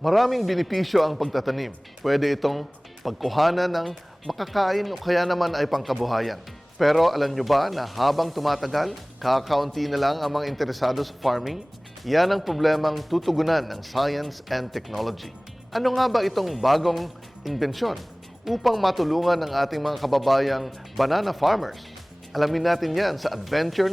Maraming benepisyo ang pagtatanim. Pwede itong pagkuhanan ng makakain o kaya naman ay pangkabuhayan. Pero alam nyo ba na habang tumatagal, kakaunti na lang ang mga interesado sa farming? Yan ang problemang tutugunan ng science and technology. Ano nga ba itong bagong imbensyon upang matulungan ang ating mga kababayang banana farmers? Alamin natin yan sa adventure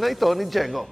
na ito ni Diego.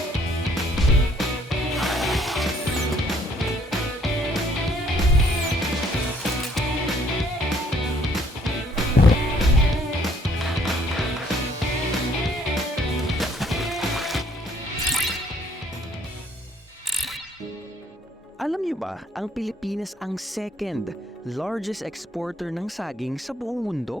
Ang Pilipinas ang second largest exporter ng saging sa buong mundo?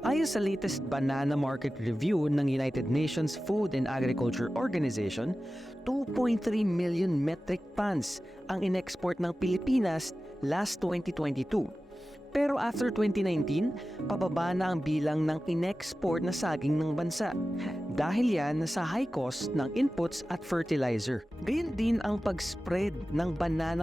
Ayon sa latest Banana Market Review ng United Nations Food and Agriculture Organization, 2.3 million metric tons ang inexport ng Pilipinas last 2022. Pero after 2019, pababa na ang bilang ng inexport na saging ng bansa. Dahil yan sa high cost ng inputs at fertilizer. Gayun din ang pag-spread ng banana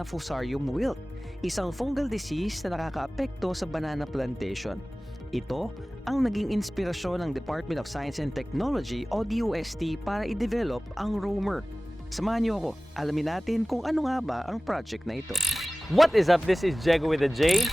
fusarium wilt, isang fungal disease na nakakaapekto sa banana plantation. Ito ang naging inspirasyon ng Department of Science and Technology o DOST para i-develop ang roamer. Samahan niyo ako, alamin natin kung ano nga ba ang project na ito. What is up? This is Jago with a J.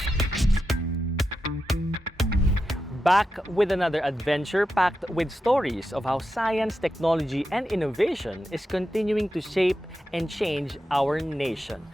Back with another adventure packed with stories of how science, technology, and innovation is continuing to shape and change our nation.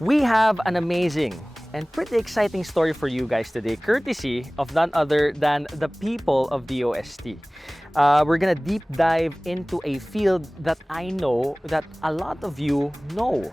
We have an amazing and pretty exciting story for you guys today, courtesy of none other than the people of DOST. Uh, we're gonna deep dive into a field that I know that a lot of you know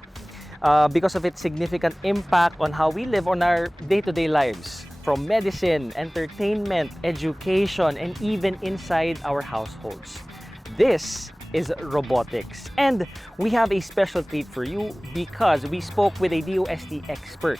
uh, because of its significant impact on how we live on our day-to-day lives from medicine, entertainment, education, and even inside our households. This is robotics. And we have a special treat for you because we spoke with a DOST expert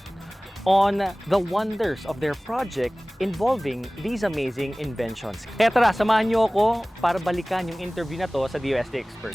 on the wonders of their project involving these amazing inventions. Kaya tara, samahan niyo ako para balikan yung interview na to sa DOST expert.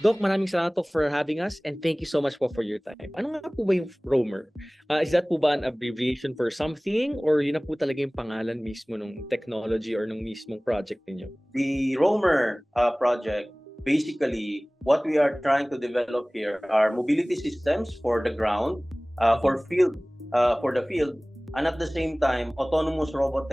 Doc, maraming salamat po for having us and thank you so much po for your time. Ano nga po ba yung roamer? Uh, is that po ba an abbreviation for something or yun na po talaga yung pangalan mismo ng technology or ng mismong project ninyo? the Roamer uh, project, basically, what we are trying to develop here are mobility systems for the ground, uh, for field, uh, for the field, and at the same time, autonomous robot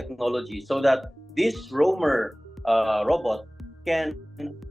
technology, so that this Roamer uh, robot can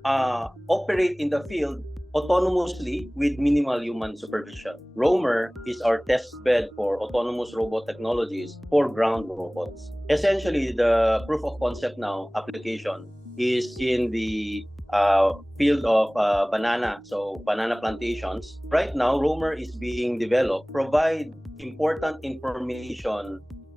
uh, operate in the field autonomously with minimal human supervision. Roamer is our test bed for autonomous robot technologies for ground robots. Essentially, the proof of concept now application is in the uh, field of uh, banana, so banana plantations. Right now, Roamer is being developed, provide important information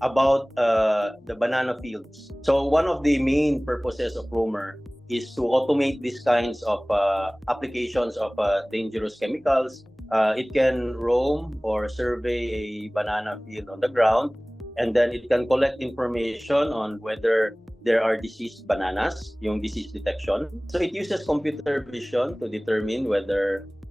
about uh, the banana fields. So one of the main purposes of Roamer is to automate these kinds of uh, applications of uh, dangerous chemicals. Uh, it can roam or survey a banana field on the ground, and then it can collect information on whether there are diseased bananas, yung disease detection. So it uses computer vision to determine whether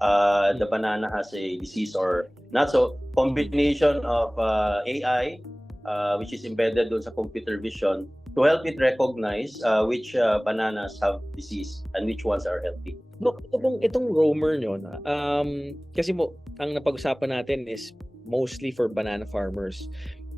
uh, the banana has a disease or not. So combination of uh, AI, uh, which is embedded doon sa computer vision, to help it recognize uh, which uh, bananas have disease and which ones are healthy. Look, itong, itong roamer nyo na, um, kasi mo, ang napag-usapan natin is mostly for banana farmers.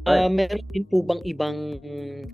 Uh, meron din po bang ibang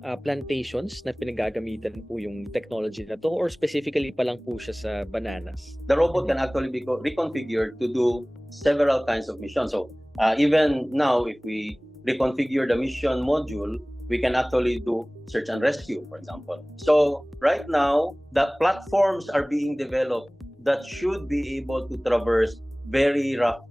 uh, plantations na pinagagamitan po yung technology na to or specifically pa lang po siya sa bananas? The robot can actually be co- reconfigured to do several kinds of missions. So uh, even now, if we reconfigure the mission module, we can actually do search and rescue, for example. So right now, the platforms are being developed that should be able to traverse very rough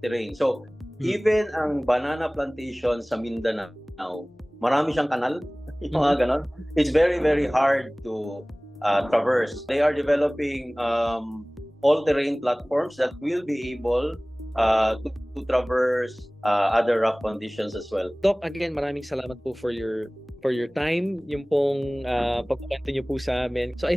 terrain. So Hmm. even ang banana plantation sa Mindanao, marami siyang kanal, yung mga ganon. It's very, very hard to uh, traverse. They are developing um, all-terrain platforms that will be able uh, to, to traverse uh, other rough conditions as well. Doc, again, maraming salamat po for your for your time, yung pong uh, pagkukwento niyo po sa amin. So I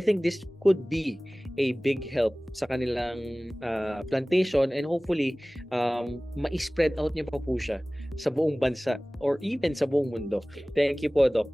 think this could be a big help sa kanilang uh, plantation and hopefully um, ma-spread out niyo pa po siya sa buong bansa or even sa buong mundo. Thank you po, Doc.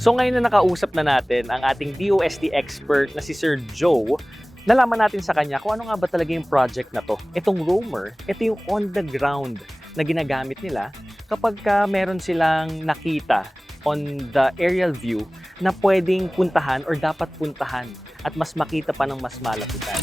So ngayon na nakausap na natin ang ating DOST expert na si Sir Joe, nalaman natin sa kanya kung ano nga ba talaga yung project na to. Itong roamer, ito yung on the ground na ginagamit nila kapag ka meron silang nakita on the aerial view na pwedeng puntahan or dapat puntahan at mas makita pa ng mas malapitan.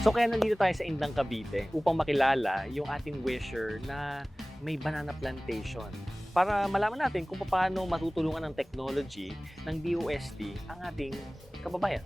So kaya nandito tayo sa Indang Cavite upang makilala yung ating wisher na may banana plantation para malaman natin kung paano matutulungan ng technology ng DOST ang ating kababayan.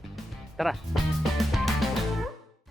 Tara!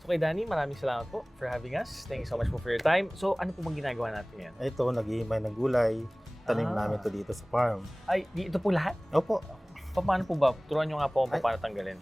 So kay Danny, maraming salamat po for having us. Thank you so much po for your time. So ano po bang ginagawa natin ngayon? Ito, naghihimay ng gulay. Tanim Ah. namin to dito sa farm. Ay, di- ito po lahat? Opo, Pa- Paano po ba? Turuan nyo nga po kung Ay. paano tanggalin.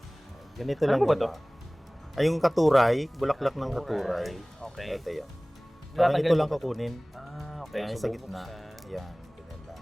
ganito Ano lang. po ba yun, to? ah. Ay, yung katuray, bulaklak ng katuray. Okay. Ito yan. Parang ito lang po ba to? kukunin. Ah, okay. Yan, So, sa gitna. bubuksan. Ayan, ganyan lang.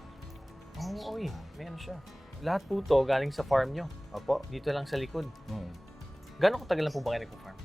Oh, oy, may ano siya. Lahat po to galing sa farm nyo. Opo. Dito lang sa likod. Hmm. Gano'ng katagal na po ba kayo nagpo-farm?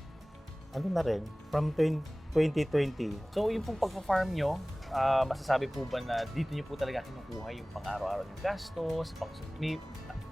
Ano na rin, from 20 2020, So, yung pong pagpa-farm nyo, ah, masasabi po ba na dito nyo po talaga kinukuha yung pang-araw-araw yung gastos? Pang may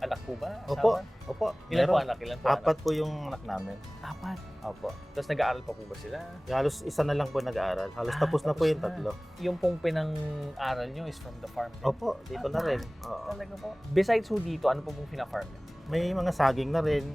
anak po ba? Opo. Asawa? opo, Ilan po meron. anak? Ilan po Apat po yung anak namin. anak? Apat. Opo. Tapos nag-aaral pa po ba sila? Halos isa na lang po nag-aaral. Halos Ah, tapos na po tapos yung na. tatlo. Yung pong pinang-aral nyo is from the farm din? Opo, dito na rin. Oo. Talaga po. Besides po dito, ano po pong pina-farm nyo? May mga saging na rin.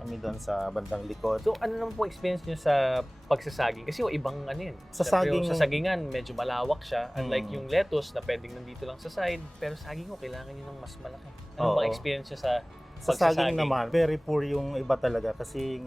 Kami doon sa bandang likod. So, ano naman po experience nyo sa pagsasaging? Kasi yung ibang ano yun. Sa saging- sa sagingan, medyo malawak siya. Unlike Mm. yung lettuce na pwedeng nandito lang sa side. Pero saging ko, kailangan nyo ng mas malaki. Ano Oo. bang experience nyo sa... Sa saging naman, very poor yung iba talaga kasi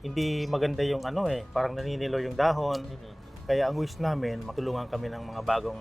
hindi maganda yung ano eh, parang naninilo yung dahon. Kaya ang wish namin, matulungan kami ng mga bagong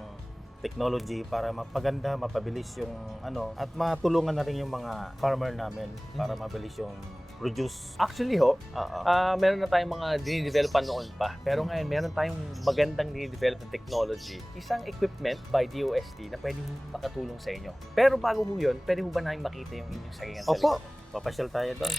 technology para mapaganda, mapabilis yung ano, at matulungan na rin yung mga farmer namin para Mhm. mabilis yung produce. Actually ho, Oo. ah meron na tayong mga dinidevelopan noon pa. Pero ngayon, meron tayong magandang dinidevelop na technology. Isang equipment by DOST na pwedeng makatulong sa inyo. Pero bago ho yun, pwede mo ba namin makita yung inyong sagingan sa Opo, likod? papasyal tayo doon.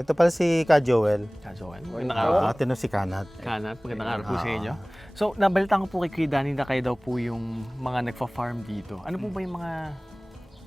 Ito pala si Ka Joel. Ah, Joel. Magandang Ah, araw. ate no si Kanat. Kanat, magandang araw po sa Ah. inyo. So, nabalitaan ko po kay Kuya Danny na kayo daw po yung mga nagfa-farm dito. Ano po ba yung mga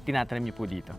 tinatanim niyo po dito?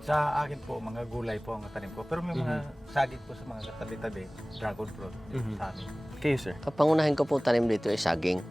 Sa akin po, mga gulay po ang tanim ko. Pero may mga saging po sa mga katabi-tabi, dragon fruit Mhm. sa amin. Kayo, sir. Kapangunahin ko po tanim dito ay saging.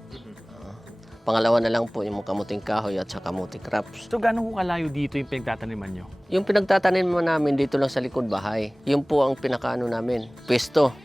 Ah, pangalawa na lang po yung kamuting kahoy at saka kamuting crops. So, gano'n ko kalayo dito yung pinagtataniman niyo? Yung pinagtatanim mo namin dito lang sa likod bahay, yun po ang pinakaano namin, pwesto.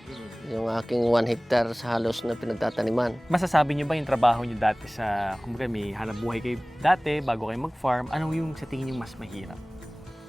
Yung aking 1 hectare sa halos na pinagtataniman. Masasabi niyo ba yung trabaho niyo dati sa, kumbaga may hanap buhay kayo dati bago kayo mag-farm, ano yung sa tingin niyo mas mahirap?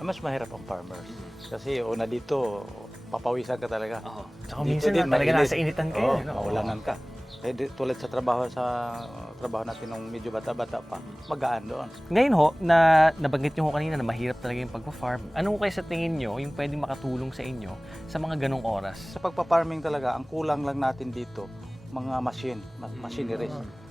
Ang mas mahirap ang farmers. Kasi una dito, papawisan ka talaga. Oo. Tsaka Dito minsan din, na, talaga mainit. nasa initan kayo. Oo, eh, no? mawalanan ka. Eh, di, tulad sa trabaho sa trabaho natin nung medyo bata-bata pa, magaan doon. Ngayon ho, na nabanggit niyo ho kanina na mahirap talaga yung pagpa-farm. Ano ho kayo sa tingin niyo yung pwedeng makatulong sa inyo sa mga ganong oras? Sa pagpa-farming talaga, ang kulang lang natin dito, mga machine, ma- Mm. machineries.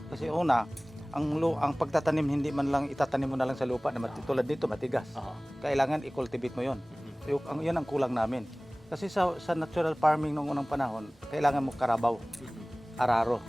Kasi una, ang lu- ang pagtatanim hindi man lang itatanim mo na lang sa lupa na mati- tulad dito matigas. Kailangan i-cultivate mo 'yon. Yung, ang, yan ang kulang namin. Kasi sa, sa natural farming noong unang panahon, kailangan mo karabaw, araro.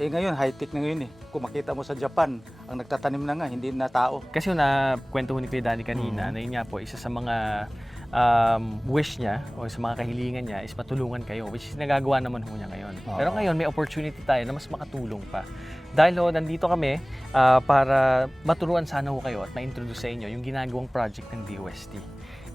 Eh ngayon, high-tech na ngayon eh. Kung makita mo sa Japan, ang nagtatanim na nga, hindi na tao. Kasi yung na kwento ko ni Kuya Danny kanina, na yun nga po, isa sa mga um, wish niya o sa mga kahilingan niya is matulungan kayo, which is nagagawa naman ho niya ngayon. Oo. Pero ngayon, may opportunity tayo na mas makatulong pa. Dahil ho, nandito kami ah, para maturuan sana ho kayo at ma-introduce sa inyo yung ginagawang project ng DOST.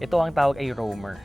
Ito ang tawag ay roamer.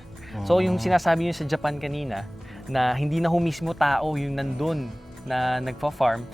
So yung sinasabi niyo sa Japan kanina, na hindi na ho mismo tao yung nandun na nagpa-farm,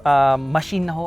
um, machine na ho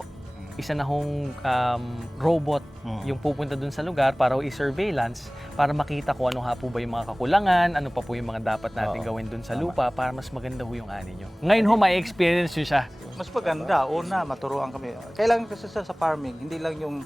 isa na hong um, robot Mm. yung pupunta dun sa lugar para ho i-surveillance para makita ko ano nga po ba yung mga kakulangan, ano pa po yung mga dapat natin Oo. gawin dun sa Tama. lupa para mas maganda ho yung ani nyo. Ngayon ho, may experience nyo siya. Mas maganda, una, maturuan kami. Kailangan kasi sa, sa farming, hindi lang yung,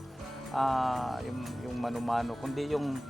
ah, yung, yung mano-mano, kundi yung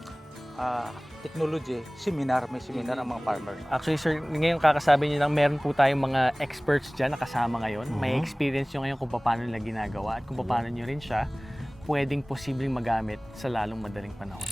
ah, technology, seminar, may seminar ang mga farmer. Actually, sir, ngayon kakasabi niyo lang, meron po tayong mga experts dyan na kasama ngayon. May Mhm. experience nyo ngayon kung paano nila ginagawa at kung paano nyo rin siya pwedeng posibleng magamit sa lalong madaling panahon.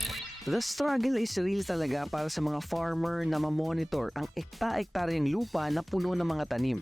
The struggle is real talaga para sa mga farmer na mamonitor ang ekta-ektaryang lupa na puno ng mga tanim.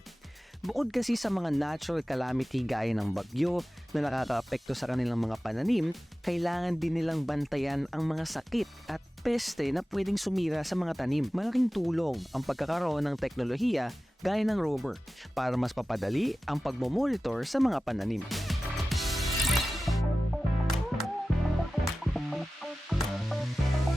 Bukod kasi sa mga natural calamity gaya ng bagyo na nakakaapekto sa kanilang mga pananim, kailangan din nilang bantayan ang mga sakit at peste na pwedeng sumira sa mga tanim. Malaking tulong ang pagkakaroon ng teknolohiya gaya ng rover para mas papadali ang pagmomonitor sa mga pananim.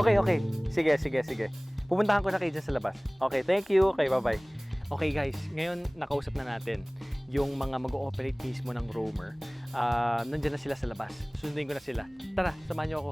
Okay, okay. Sige, sige, sige. Pupuntahan ko na kayo dyan sa labas. Okay, thank you. Okay, bye-bye. Okay guys, ngayon nakausap na natin yung mga mag-ooperate mismo ng roamer. Ah, nandiyan na sila sa labas. Sundin ko na sila. Tara, samahan niyo ako.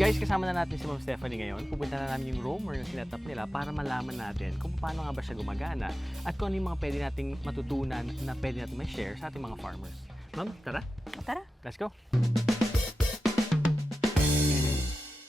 Guys, kasama na natin si Ma'am Stephanie ngayon. Pupunta na namin yung roamer na sinetap nila para malaman natin kung paano nga ba siya gumagana at kung ano yung mga pwede nating matutunan na pwede natin ma-share sa ating mga farmers. Ma'am, tara. Tara. Let's go.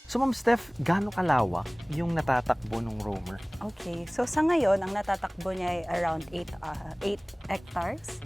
So Ma'am Steph, gaano kalawak yung natatakbo ng roamer? Okay. So sa ngayon, ang natatakbo niya ay around 8 hectares.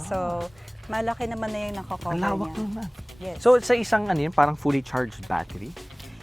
So, malaki naman na yung Ah. nakocover Ang lawak niya. naman. Yes. So sa isang ano yun, parang fully charged battery?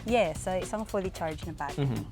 yes, sa isang fully charged na battery. Mhm.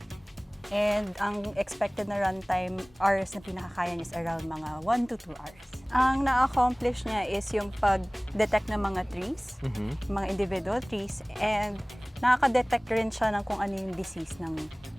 And ang expected na runtime hours na pinakakaya niya is around mga 1 to 2 hours. Ang na-accomplish niya is yung pag-detect ng mga trees, Mhm. mga individual trees, and nakaka-detect rin siya ng kung ano yung disease ng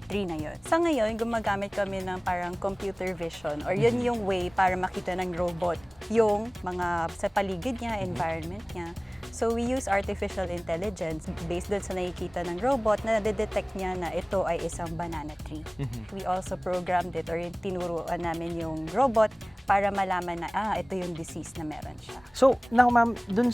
tree na yun. Sa ngayon, gumagamit kami ng parang computer vision or yun yung way para makita ng robot yung mga sa paligid niya, environment niya. So we use artificial intelligence based doon sa nakikita ng robot na detect niya na ito ay isang banana tree. Mhm. We also programmed it or tinuruan namin yung robot para malaman na ah, ito yung disease na meron siya. So, now ma'am, dun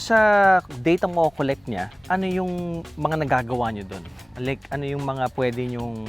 sa data mo collect niya, ano yung mga nagagawa niyo dun? Like, ano yung mga pwede nyong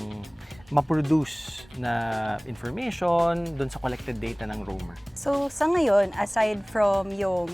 ma-produce na information dun sa collected data ng roamer? So sa ngayon, aside from yung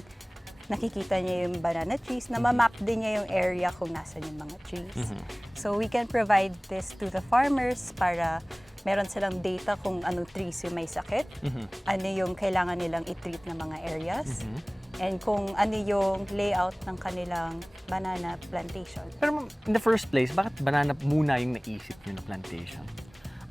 nakikita niya yung banana trees, na map din niya yung area kung nasan yung mga trees. Mhm. So we can provide this to the farmers para meron silang data kung anong trees yung may sakit, Mhm. ano yung kailangan nilang i-treat na mga areas, Mhm. and kung ano yung layout ng kanilang banana plantation. Pero in the first place, bakit banana muna yung naisip niyo na plantation?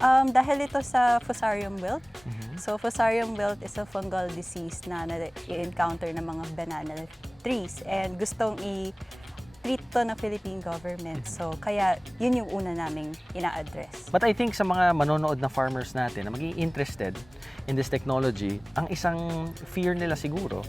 Um, dahil ito sa Fusarium wilt, Mhm. So, Fusarium wilt is a fungal disease na na-encounter ng mga banana trees and gustong i-treat to ng Philippine government. So, kaya yun yung una naming ina-address. But I think sa mga manonood na farmers natin na maging interested in this technology, ang isang fear nila siguro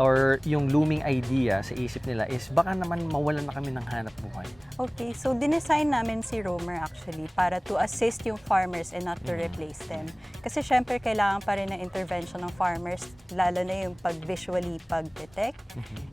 or yung looming idea sa isip nila is baka naman mawalan na kami ng hanap buhay. Okay, so dinesign namin si Roamer actually para to assist yung farmers and not to replace them. Kasi syempre kailangan pa rin ng intervention ng farmers, lalo na yung pag-visually pag-detect.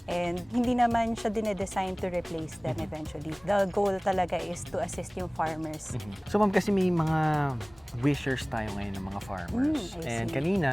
And hindi naman siya dinedesign to replace them eventually. The goal talaga is to assist yung farmers. So ma'am, kasi may mga wishers tayo ngayon ng mga farmers. Mm, And kanina,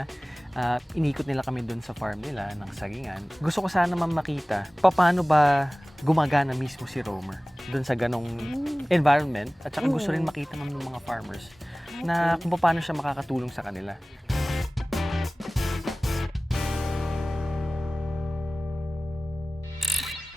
ah, inikot nila kami doon sa farm nila ng sagingan. Gusto ko sana ma'am makita, paano ba gumagana mismo si Roamer doon sa ganong environment at saka gusto rin Mm. makita ng mga farmers na kung paano siya makakatulong sa kanila.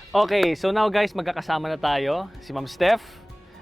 Okay, so now guys, magkakasama na tayo, si Ma'am Steph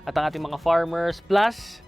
at ang ating mga farmers plus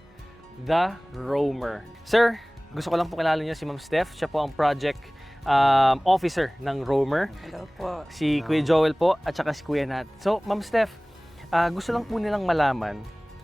the roamer. Sir, gusto ko lang po kilala niyo si Ma'am Steph. Siya po ang project um, officer ng roamer. Hello po. Si Kuya Joel po at saka si Kuya Nat. So, Ma'am Steph, ah, gusto lang po nilang malaman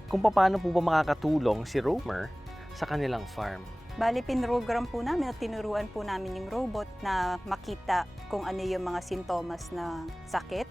kung paano po ba makakatulong si roamer sa kanilang farm. Bali, pinrogram po namin at tinuruan po namin yung robot na makita kung ano yung mga sintomas ng sakit.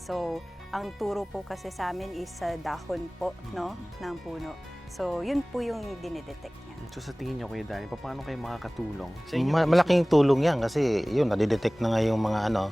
So, ang turo po kasi sa amin is sa dahon po no, ng puno. So, yun po yung dinidetect niya. So sa tingin nyo, Kuya Danny, paano kayo makakatulong? Sa inyo Ma- malaking tulong yan kasi yun, nadidetect na nga yung mga ano,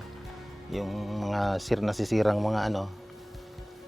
yung mga sir nasisirang mga ano.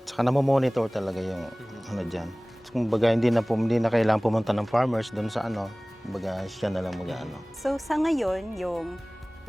Tsaka namomonitor talaga yung ano dyan. Kumbaga hindi na, pum- hindi na kailangan pumunta ng farmers doon sa ano. Kumbaga siya na lang mag ano. So, sa ngayon, yung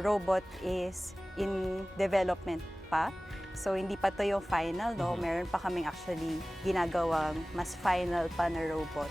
robot is in development pa. So, hindi pa to yung final, no? Meron pa kaming actually ginagawang mas final pa na robot.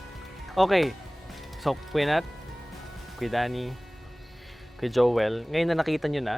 Okay. So, Kuya Nat, Kuya Danny, Kuya Joel, ngayon na nakita nyo na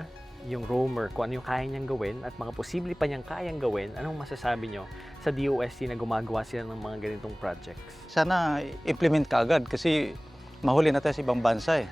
yung roamer, kung ano yung kaya niyang gawin at mga posible pa niyang kayang gawin, anong masasabi nyo sa DOST na gumagawa sila ng mga ganitong projects? Sana implement ka agad kasi mahuli na tayo sa ibang bansa eh.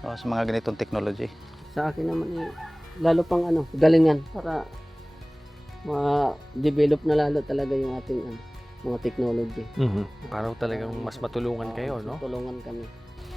O, sa mga ganitong technology. sa akin naman eh, lalo pang ano, galingan para ma-develop na lalo talaga yung ating ano, mga technology. Para talagang mas matulungan kayo, no? Tulungan kami.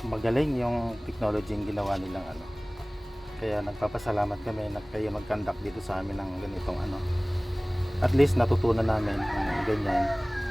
Magaling yung technology yung ginawa nilang ano. Kaya nagpapasalamat kami na kayo mag-conduct dito sa amin ng ganitong ano. At least natutunan namin ang ganyan,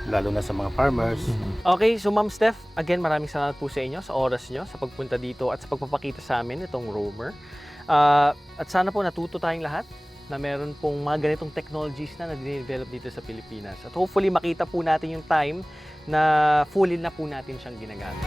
lalo na sa mga farmers. Okay, so Ma'am Steph, again maraming salamat po sa inyo, sa oras nyo, sa pagpunta dito at sa pagpapakita sa amin itong roamer. Ah, at sana po natuto tayong lahat na meron pong mga ganitong technologies na na-develop dito sa Pilipinas. At hopefully makita po natin yung time na fully na po natin siyang ginagamit.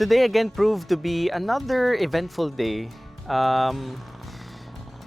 Today again proved to be another eventful day. Um,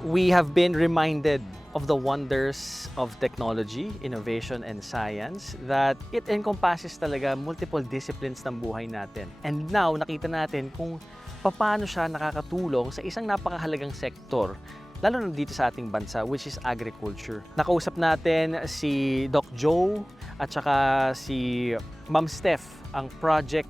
we have been reminded of the wonders of technology, innovation, and science that it encompasses talaga multiple disciplines ng buhay natin. And now, nakita natin kung paano siya nakakatulong sa isang napakahalagang sektor lalo na dito sa ating bansa, which is agriculture. Nakausap natin si Doc Joe at saka si Ma'am Steph, ang project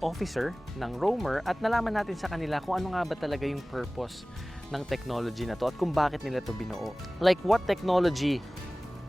officer ng Roamer at nalaman natin sa kanila kung ano nga ba talaga yung purpose ng technology na to at kung bakit nila to binuo. Like what technology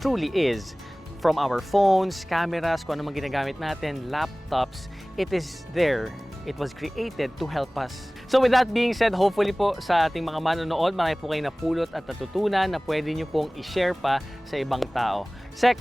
truly is from our phones, cameras, kung ano man ginagamit natin, laptops, it is there. It was created to help us. So with that being said, hopefully po sa ating mga manonood, marami po kayo napulot at natutunan na pwede nyo pong i-share pa sa ibang tao. Sek,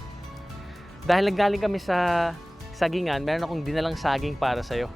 dahil naggaling kami sa sagingan, meron akong dinalang saging para sa'yo.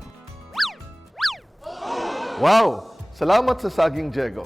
Wow! Salamat sa saging Jego.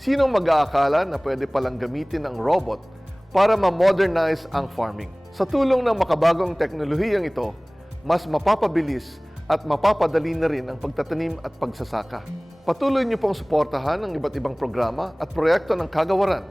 Sinong mag-aakala na pwede palang gamitin ang robot para ma-modernize ang farming? Sa tulong ng makabagong teknolohiyang ito, mas mapapabilis at mapapadali na rin ang pagtatanim at pagsasaka. Patuloy niyo pong suportahan ang iba't ibang programa at proyekto ng kagawaran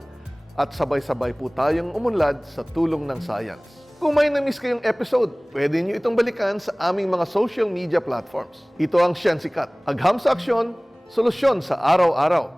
at sabay-sabay po tayong umunlad sa tulong ng science. Kung may na-miss kayong episode, pwede niyo itong balikan sa aming mga social media platforms. Ito ang Sikat. Agham sa aksyon, solusyon sa araw-araw.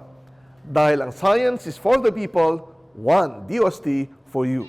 Dahil ang science is for the people, one DOST for you.